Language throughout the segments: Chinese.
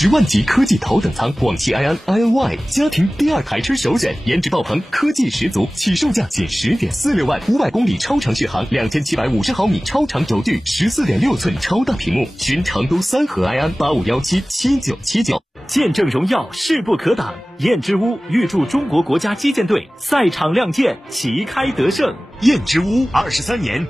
十万级科技头等舱广汽埃安 iNY 家庭第二台车首选，颜值爆棚，科技十足，起售价仅十点四六万，五百公里超长续航，两千七百五十毫米超长轴距，十四点六寸超大屏幕。寻成都三河埃安八五幺七七九七九。见证荣耀，势不可挡。燕之屋预祝中国国家击剑队赛场亮剑，旗开得胜。燕之屋二十三年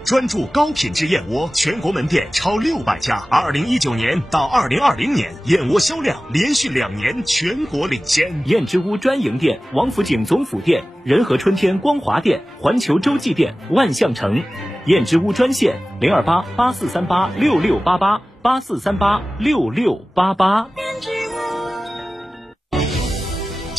专注高品质燕窝，全国门店超六百家。二零一九年到二零二零年，燕窝销量连续两年全国领先。燕之屋专营店：王府井总府店、仁和春天光华店、环球洲际店、万象城。燕之屋专线：零二八八四三八六六八八八四三八六六八八。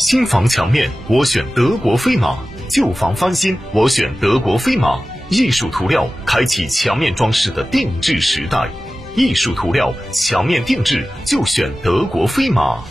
新房墙面，我选德国飞马；旧房翻新，我选德国飞马。艺术涂料开启墙面装饰的定制时代，艺术涂料墙面定制就选德国飞马。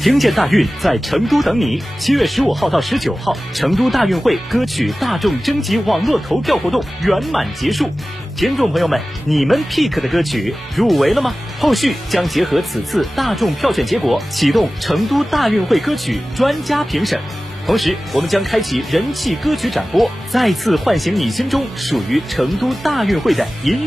听见大运在成都等你，七月十五号到十九号，成都大运会歌曲大众征集网络投票活动圆满结束。听众朋友们，你们 pick 的歌曲入围了吗？后续将结合此次大众票选结果，启动成都大运会歌曲专家评审。同时，我们将开启人气歌曲展播，再次唤醒你心中属于成都大运会的音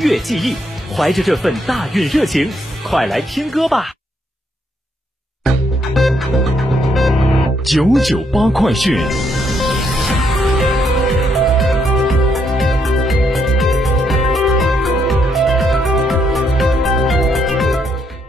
乐记忆。怀着这份大运热情，快来听歌吧！九九八快讯。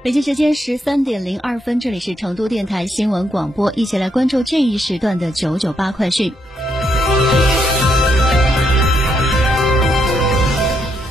北京时间十三点零二分，这里是成都电台新闻广播，一起来关注这一时段的九九八快讯。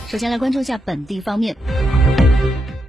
首先来关注一下本地方面。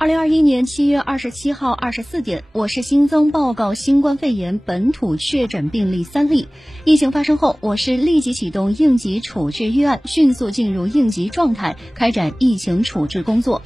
二零二一年七月二十七号二十四点，我市新增报告新冠肺炎本土确诊病例三例。疫情发生后，我市立即启动应急处置预案，迅速进入应急状态，开展疫情处置工作。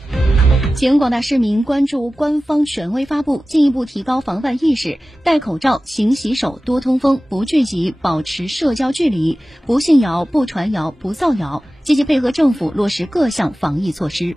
请广大市民关注官方权威发布，进一步提高防范意识，戴口罩、勤洗手、多通风、不聚集、保持社交距离，不信谣、不传谣、不造谣，积极配合政府落实各项防疫措施。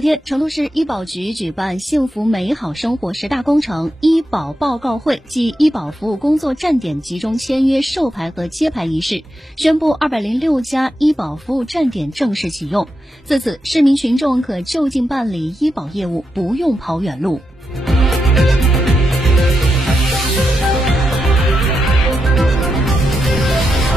天，成都市医保局举办“幸福美好生活十大工程”医保报告会暨医保服务工作站点集中签约授牌和揭牌仪式，宣布二百零六家医保服务站点正式启用。自此，市民群众可就近办理医保业务，不用跑远路。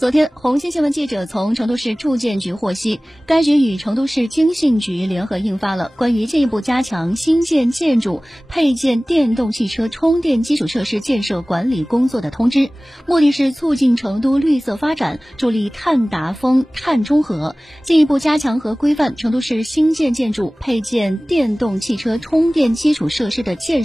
昨天，红星新闻记者从成都市住建局获悉，该局与成都市经信局联合印发了关于进一步加强新建建筑配建电动汽车充电基础设施建设管理工作的通知，目的是促进成都绿色发展，助力碳达峰、碳中和，进一步加强和规范成都市新建建筑配建电动汽车充电基础设施的建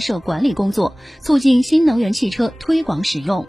设管理工作，促进新能源汽车推广使用。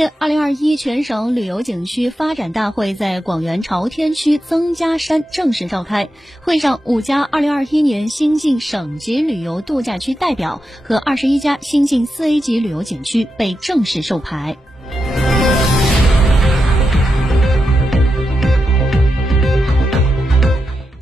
天，二零二一全省旅游景区发展大会在广元朝天区曾家山正式召开。会上，五家二零二一年新晋省级旅游度假区代表和二十一家新晋四 A 级旅游景区被正式授牌。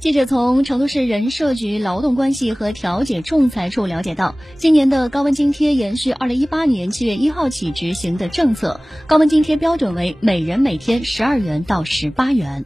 记者从成都市人社局劳动关系和调解仲裁处了解到，今年的高温津贴延续二零一八年七月一号起执行的政策，高温津贴标准为每人每天十二元到十八元。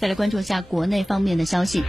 再来关注一下国内方面的消息。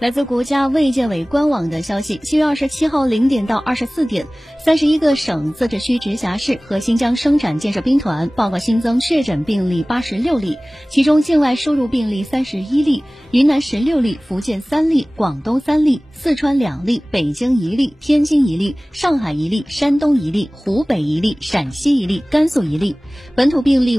来自国家卫健委官网的消息，七月二十七号零点到二十四点，三十一个省、自治区、直辖市和新疆生产建设兵团报告新增确诊病例八十六例，其中境外输入病例三十一例，云南十六例，福建三例，广东三例，四川两例，北京一例，天津一例，上海一例，山东一例，湖北一例，陕西一例，甘肃一例。本土病例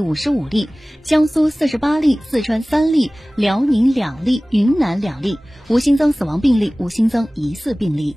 五十五例，江苏四十八例，四川三例，辽宁两例，云南两例，无新新增死亡病例，无新增疑似病例。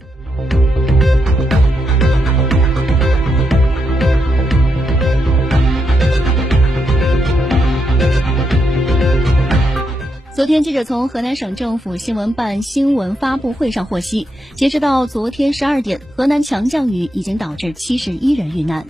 昨天，记者从河南省政府新闻办新闻发布会上获悉，截止到昨天十二点，河南强降雨已经导致七十一人遇难。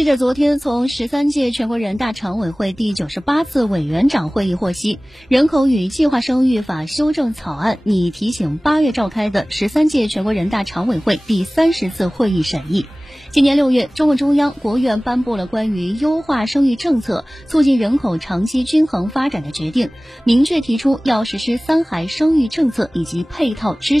记者昨天从十三届全国人大常委会第九十八次委员长会议获悉，《人口与计划生育法》修正草案拟提请八月召开的十三届全国人大常委会第三十次会议审议。今年六月，中共中央、国务院颁布了关于优化生育政策、促进人口长期均衡发展的决定，明确提出要实施三孩生育政策以及配套支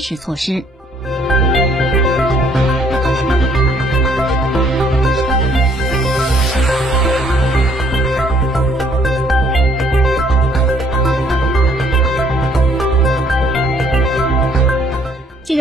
持措施。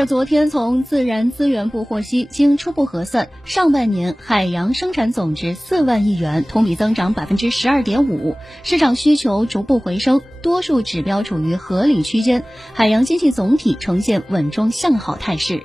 昨天从自然资源部获悉，经初步核算，上半年海洋生产总值四万亿元，同比增长百分之十二点五，市场需求逐步回升，多数指标处于合理区间，海洋经济总体呈现稳中向好态势。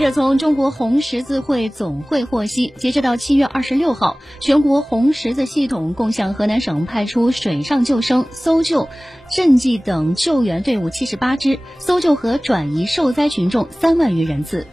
记者从中国红十字会总会获悉，截止到七月二十六号，全国红十字系统共向河南省派出水上救生、搜救、赈济等救援队伍七十八支，搜救和转移受灾群众三万余人次。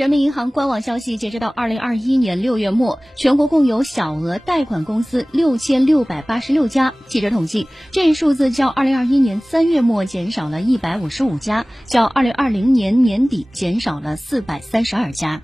人民银行官网消息，截止到二零二一年六月末，全国共有小额贷款公司六千六百八十六家。记者统计，这一数字较二零二一年三月末减少了一百五十五家，较二零二零年年底减少了四百三十二家。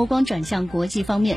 目光转向国际方面。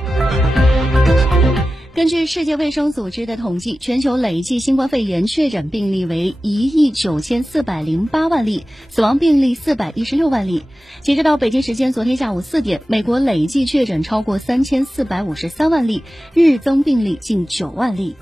根据世界卫生组织的统计，全球累计新冠肺炎确诊病例为一亿九千四百零八万例，死亡病例四百一十六万例。截止到北京时间昨天下午四点，美国累计确诊超过三千四百五十三万例，日增病例近九万例。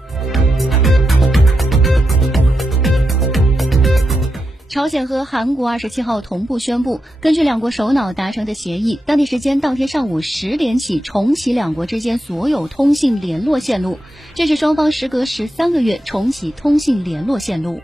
朝鲜和韩国二十七号同步宣布，根据两国首脑达成的协议，当地时间当天上午十点起重启两国之间所有通信联络线路，这是双方时隔十三个月重启通信联络线路。